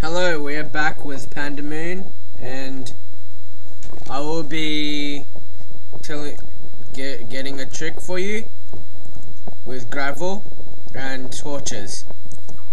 Hello, we are back with Panda Moon, and I will be telling, get, getting a trick for you with gravel and torches.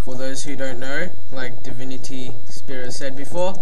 For those who don't know, like Divinity Spirit said before,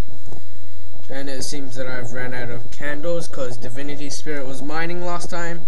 and it seems that I've ran out of candles because Divinity Spirit was mining last time,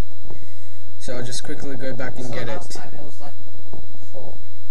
so I'll just quickly go back and So get it it like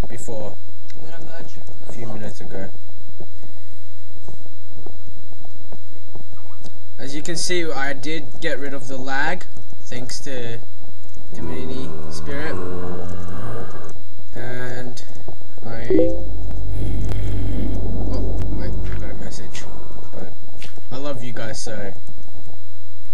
before I'm gonna merge it. a few minutes ago. As you can see, I did get rid of the lag, thanks to Divinity Spirit. And I... Oh, wait, I got a message. But I love you guys, so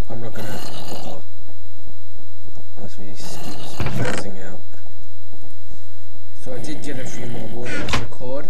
I'm not gonna... Oh, unless we keep phasing out. So I did get a few more water off the cord.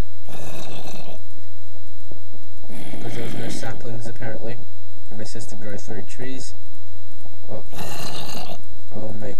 Because there was no saplings apparently. It says to grow through trees. Oh, I'll make,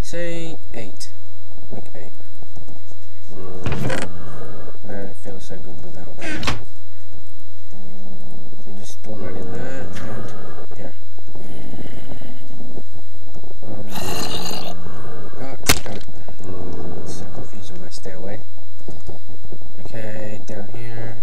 say, eight. Make eight. Man, it feels so good without that. So you just store that in there, and here. Um, ah, damn it. So confused when I stay away. Okay, down here.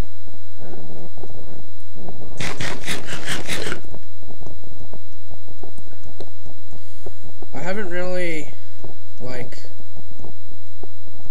I haven't really, like,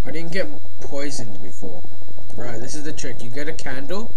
I didn't get poisoned before. Right, this is the trick. You get a candle.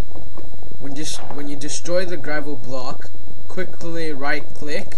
When just when you destroy the gravel block, quickly right click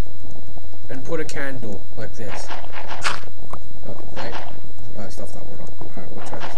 and put a candle like this. Oh, wait. Alright, oh, stop that one. Alright, we'll try this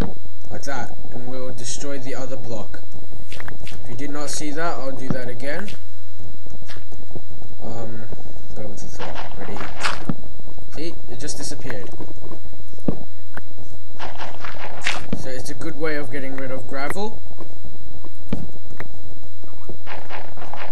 one. Like that. And we'll destroy the other block. If you did not see that, I'll do that again. Um, go with the thought. Ready? See? It just disappeared. So it's a good way of getting rid of gravel.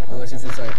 Unless if it's like,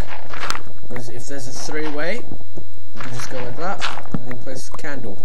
because if there's a three-way, you can just go like that, and then place a candle.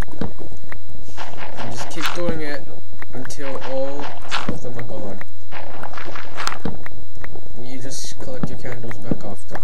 And just keep doing it until all of them are gone. And you just collect your candles back after.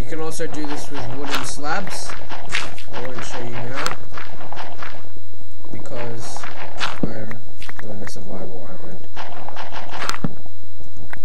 You can also do this with wooden slabs. I won't show you now. Because I'm doing a survival island.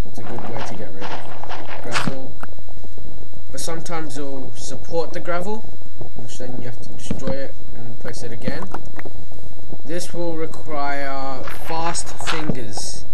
It's a good way to get rid of gravel. But sometimes it'll support the gravel, which then you have to destroy it and place it again. This will require fast fingers.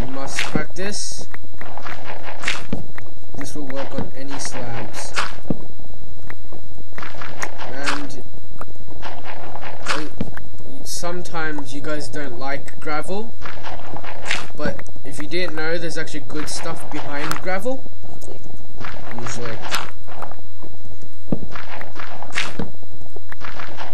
You must practice. This will work on any slabs. And uh, sometimes you guys don't like gravel, but if you didn't know, there's actually good stuff behind gravel. Usually.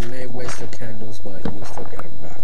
You may waste your candles, but you'll still get them back.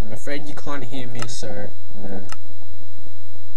I'm afraid you can't hear me, so I'm gonna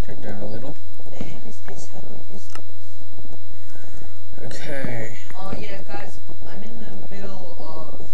turn down a little. The heck is this? How do I use this? Okay. Oh yeah, guys, I'm in the middle of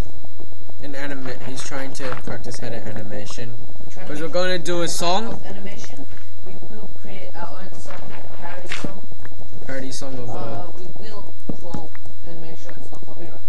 In anime, he's trying to practice how to animation. Because we're going to do a song, of animation. We will create our own song, parody song. parody song of, uh, Uh, we will call and make sure it's not copyright.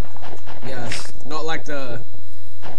yes, not like the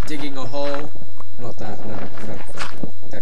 digging a hole, not that, no,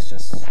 that's just,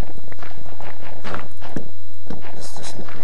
that's just not me.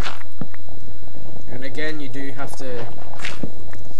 And again, you do have to,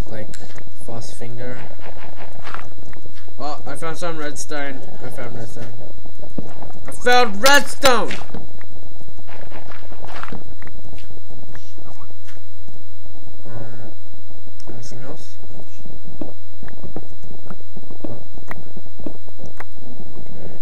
like, fast finger. Oh, I found some redstone. I found redstone. I found redstone! Um, anything else? Oh. Okay.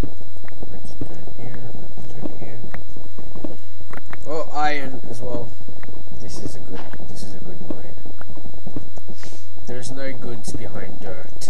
Redstone here, redstone here. Oh, iron as well. This is a good, this is a good mine. There's no goods behind dirt.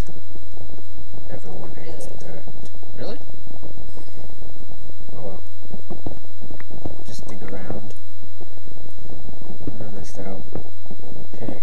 Everyone hates Really? dirt. Really? Oh well. Just dig around. I'm almost out. Pick.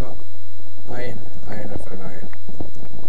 Oh, iron, iron, I found iron.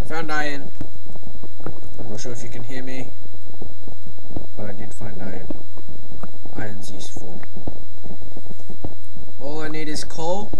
I found iron. I'm not sure if you can hear me, but I did find iron. Iron's useful. All I need is coal,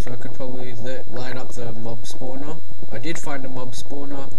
so I could probably light up the mob spawner. I did find a mob spawner.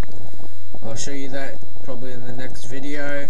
I'll show you that probably in the next video.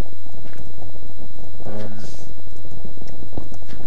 Um,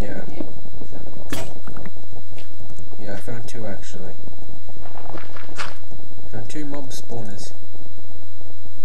yeah, Yeah, we found it. yeah, I found two actually. Found two mob spawners.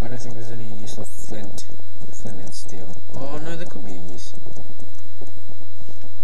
I don't think there's any use of flint, flint and steel. Oh no, there could be a use.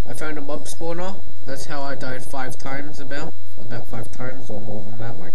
I found a mob spawner. That's how I died five times about, about five times or more than that. Like,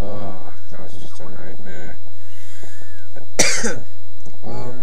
oh, that was just a nightmare. um,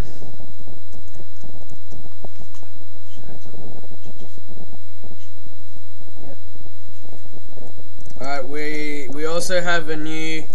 Alright, we we also have a new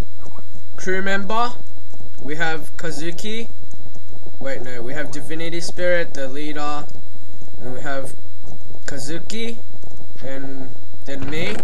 crew member. We have Kazuki. Wait, no, we have Divinity Spirit, the leader, and we have Kazuki, and then me,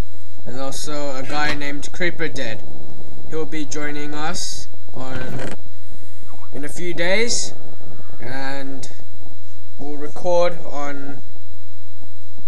and also a guy named Creeper Dead. He'll be joining us on in a few days, and we'll record on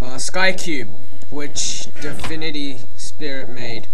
uh, SkyCube, which Divinity Spirit made.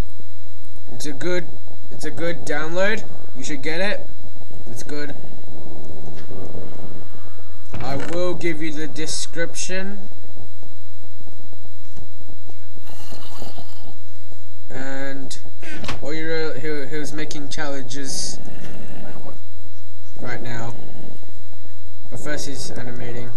It's a good, it's a good download. You should get it. It's good. I will give you the description. And all you he, he was making challenges right now. But first he's animating.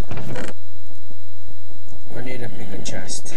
I need a bigger chest.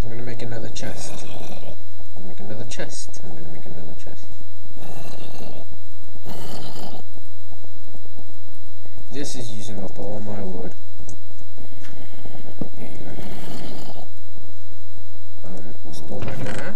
I'm gonna make another chest. I'm gonna make another chest. I'm gonna make another chest. This is using up all my wood. Um, store my dinner.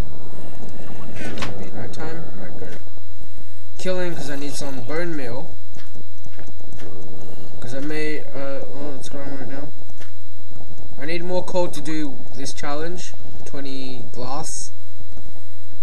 It'll be night time. I might go killing because I need some bone meal. Because I may, uh, oh, it's going right now. I need more coal to do this challenge. 20 glass.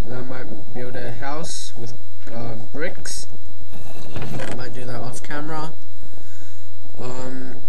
And I might build a house with um, bricks. I might do that off camera. Um,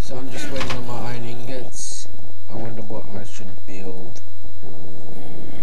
so I'm just waiting on my iron ingots. I wonder what I should build. Oh,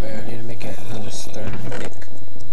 yeah, I need to make another stone pick.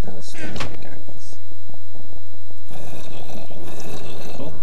Another stone pickaxe. Cool.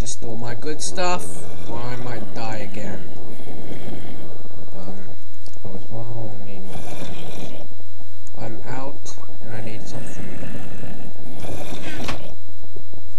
Just store my good stuff, or I might die again. Um, I'm out, and I need some.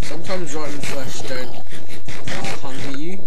Sometimes rotten flesh don't uh, hunger you.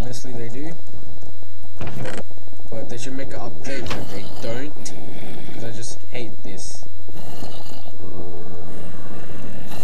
Mostly they do. But they should make an update that they don't. Because I just hate this.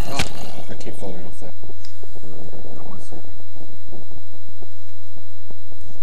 Oh, I keep falling off there.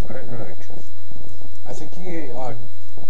I don't know actually. I think you uh,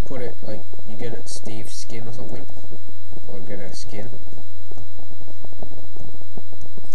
put it like you get a Steve skin or something, or get a skin.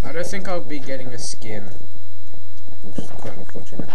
I don't think I'll be getting a skin, which is quite unfortunate.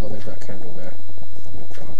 I'll leave that candle there. It's a bit dark.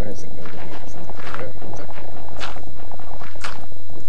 I don't think I'll be anything. Oh, what's that?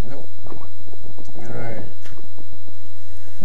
Nope. Alright.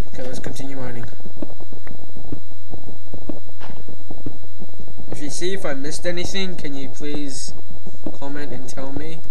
Okay, let's continue mining. If you see if I missed anything, can you please comment and tell me?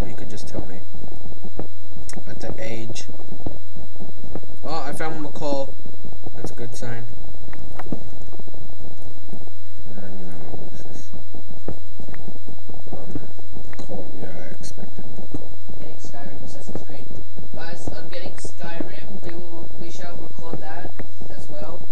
Or you could just tell me. At the age. Oh, I found McCall. That's a good sign. And then, you know, what was this? Um, call, yeah, I expected McCall. Getting Skyrim Assassin's Creed. Guys, I'm getting Skyrim. We will we shall record that as well.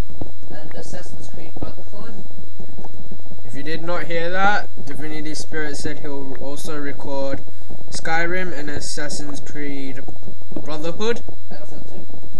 And Assassin's Creed Brotherhood. If you did not hear that, Spirit said he'll also record Skyrim and Assassin's Creed Brotherhood. Battlefield 2. And no, Battle